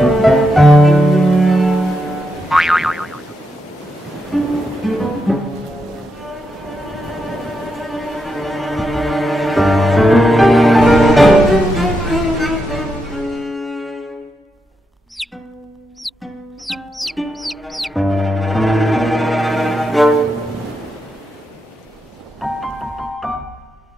Música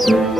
Música